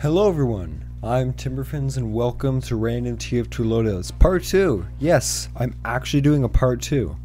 Hello everyone, I'm TimberFinz and welcome to Random TF2 Loadouts Part 2. Yes, I'm actually doing a Part 2.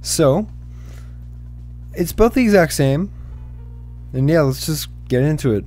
So, it's both the exact same, and yeah, let's just get into it.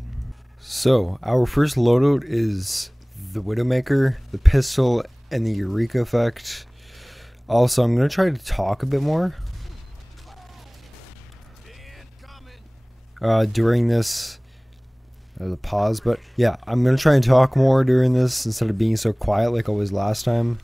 So, our first loadout is the Widowmaker, the pistol, and the Eureka effect. Also, I'm going to try to talk a bit more uh, during this there's a pause, but yeah, I'm gonna try and talk more during this instead of being so quiet like I was last time.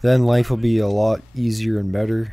Then life will be a lot easier and better.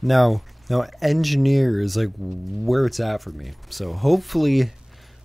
Now, now engineer is like where it's at for me. So hopefully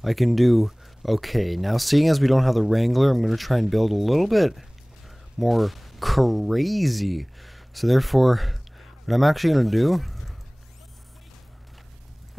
I can do okay. Now seeing as we don't have the Wrangler, I'm gonna try and build a little bit more crazy. So therefore, what I'm actually going to do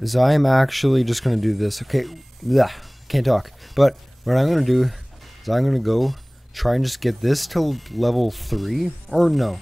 is I'm actually just going to do this. Okay, yeah, can't talk. But what I'm going to do is I'm going to go try and just get this to level 3. Or no,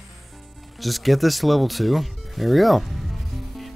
just get this to level 2. There we go.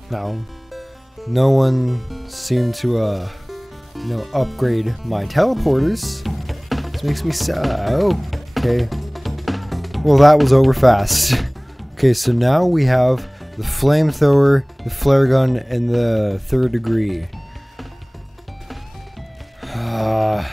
Now, no one seemed to, uh, you know, upgrade my teleporters. This makes me sad. Oh, okay. Well, that was over fast. okay, so now we have the flamethrower, the flare gun, and the third degree. Uh,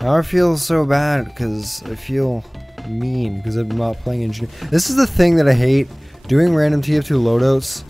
I feel so bad because I feel mean because I'm not playing engineer. This is the thing that I hate doing random TF2 loadouts.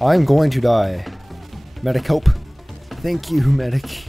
I'm going to die. Medic help. Thank you, medic.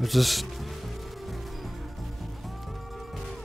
Let's just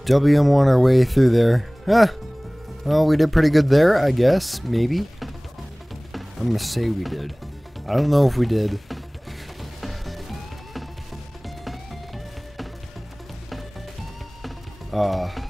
WM on our way through there. Huh. Well, we did pretty good there, I guess. Maybe. I'm gonna say we did. I don't know if we did. Uh,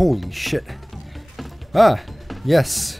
Holy shit. Ah, yes.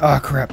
Ah, crap.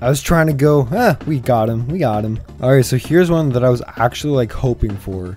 I was trying to go, ah, we got him, we got him. Alright, so here's one that I was actually like hoping for,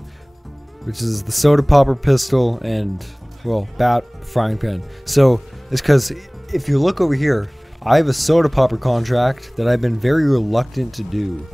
which is the soda popper pistol and, well, bat frying pan. So, it's because if you look over here, I have a soda popper contract that I've been very reluctant to do.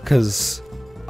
Because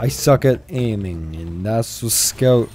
I suck at aiming, and that's what scout.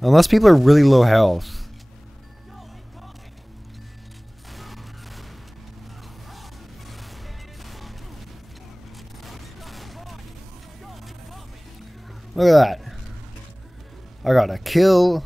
Unless people are really low health. Look at that. I got a kill.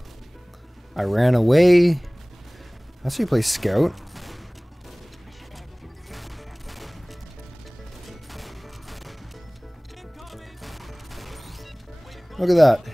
I ran away. That's how you play scout. Look at that.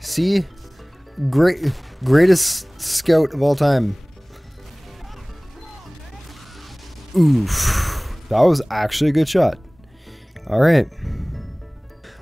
See? Great greatest scout of all time. Oof. That was actually a good shot. Alright.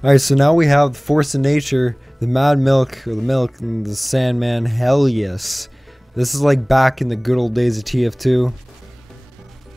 Alright, so now we have Force of Nature, the Mad Milk, or the Milk, and the Sandman. Hell yes. This is like back in the good old days of TF2.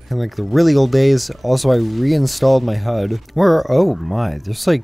And like the really old days. Also, I reinstalled my HUD. Where, oh my, there's like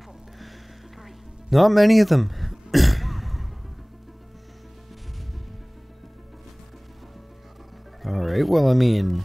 not many of them. Alright, well, I mean...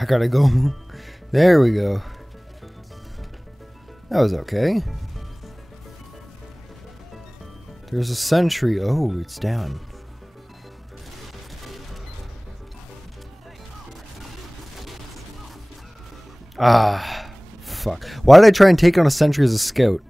I gotta go. there we go. That was okay. There's a sentry. Oh, it's down. Ah, fuck. Why did I try and take on a sentry as a scout?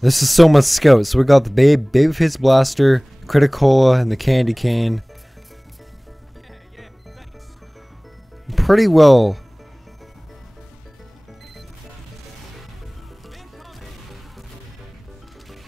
This is so much scout. So we got the Babe, Babyface Blaster, Crit-a-Cola, and the Candy Cane. pretty well.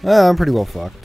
Uh, I'm pretty well fucked.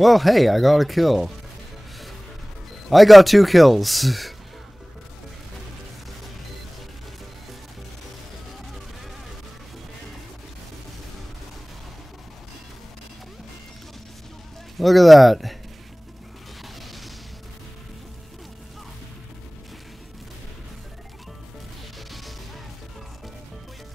Well, hey, I got a kill. I got two kills. Look at that.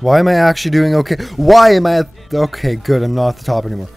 Why am I actually doing okay? Why am I. Okay, good. I'm not at the top anymore.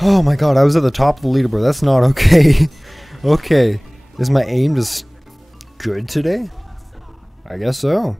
Oh my god, I was at the top of the leaderboard. That's not okay. okay. Is my aim just good today? I guess so.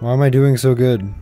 Why am I doing so good?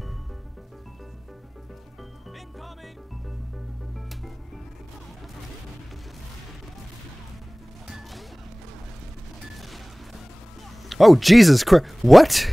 Oh, Jesus Christ. What?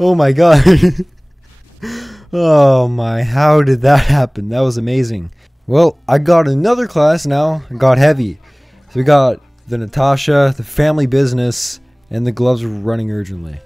Oh my god. oh my, how did that happen? That was amazing. Well, I got another class now. I got heavy. So we got the Natasha, the family business, and the gloves running urgently.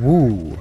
Woo.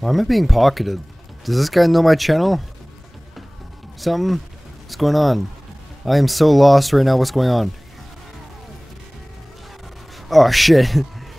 Why am I being pocketed? Does this guy know my channel? Something? What's going on? I am so lost right now. What's going on? Oh, shit.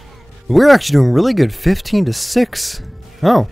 We're actually doing really good. 15 to 6. Oh.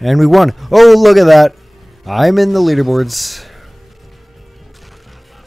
And we won. Oh, look at that. I'm in the leaderboards.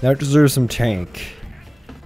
That deserves some tank.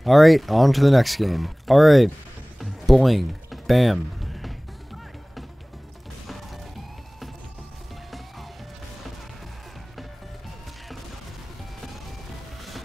Alright, on to the next game. Alright. Boing. Bam.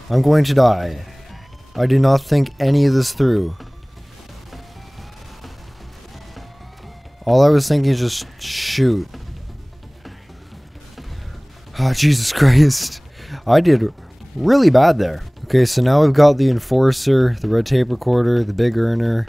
I'm going to die. I do not think any of this through. All I was thinking is just shoot. Ah, oh, Jesus Christ. I did really bad there. Okay, so now we've got the Enforcer, the Red Tape Recorder, the Big Earner,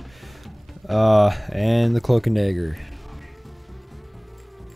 uh, and the Cloak and Dagger.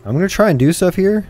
I'm to try and do stuff here.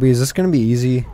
Is this to be easy?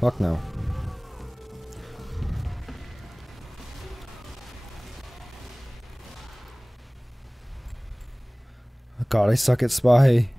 Fuck no. God, I suck at spy.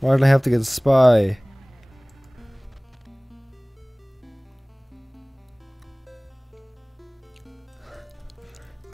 Why did I have to get a spy?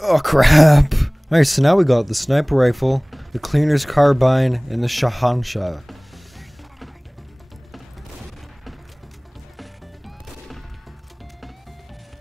Oh crap! Alright, so now we got the sniper rifle, the cleaner's carbine, and the Shahanshah.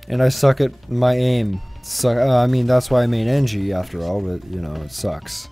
And I suck at my aim. Suck, uh, I mean, that's why I main Engie after all, but, you know, it sucks.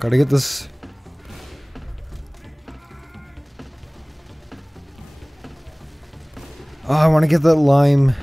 Gotta get this. Oh, I want to get that lime.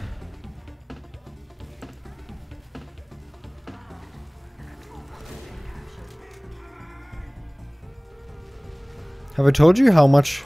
Have I told you how much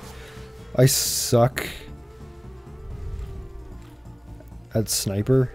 I suck at sniper?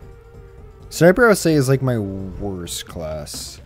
Sniper I would say is like my worst class.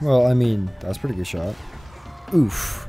Well, I mean, that's pretty good shot. Oof.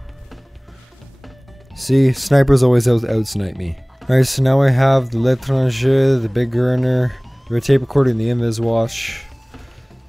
See, snipers always out, out snipe me. Alright, so now I have the L'étranger, the Big Earner, the tape recorder, and the Invis Watch.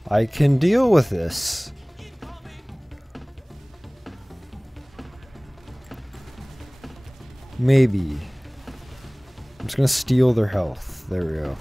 I can deal with this. Maybe. I'm just gonna steal their health. There we go.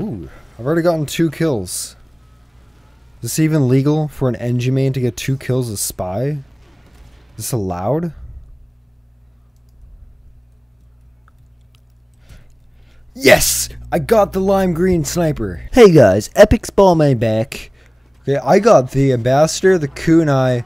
Ooh, I've already gotten two kills. Is this even legal for an Engie main to get two kills as spy? Is this allowed? Yes! I got the lime green sniper. Hey guys, Epic Spallman back. Okay, I got the ambassador, the kunai,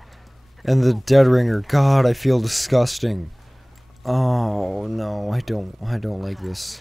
and the dead ringer. God, I feel disgusting. Oh no, I don't I don't like this.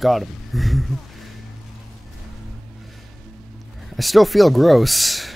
Got him. I still feel gross.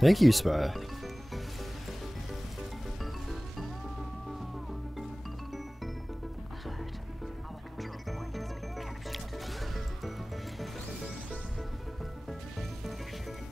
Thank you, Spy.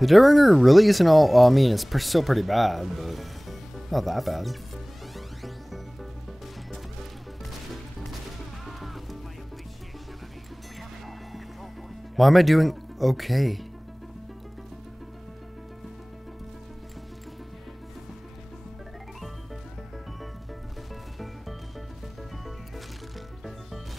The Dead Ringer really isn't all. Well, I mean, it's still pretty bad, but not that bad. Why am I doing okay?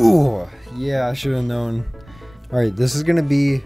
Ooh, yeah, I should have known. Alright, this is gonna be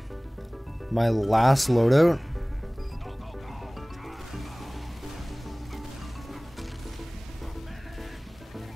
my last loadout.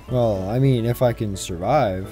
Well, I mean, if I can survive.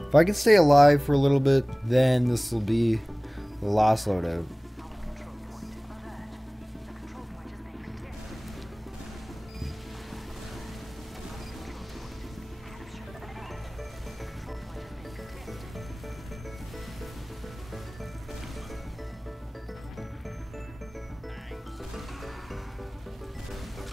If I can stay alive for a little bit, then this will be the last loadout.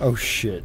Oh shit.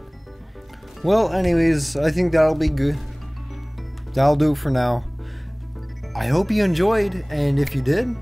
Well, anyways, I think that'll be good. That'll do for now. I hope you enjoyed, and if you did,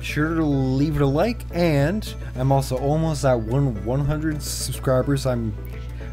sure to leave it a like. And I'm also almost at one 100 subscribers. I'm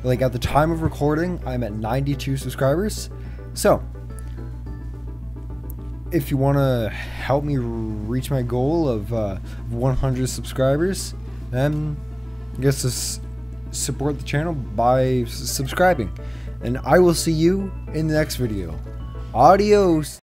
like at the time of recording, I'm at 92 subscribers. So, if you want to help me reach my goal of uh, 100 subscribers, then I guess this support the channel by subscribing. And I will see you in the next video. Adios!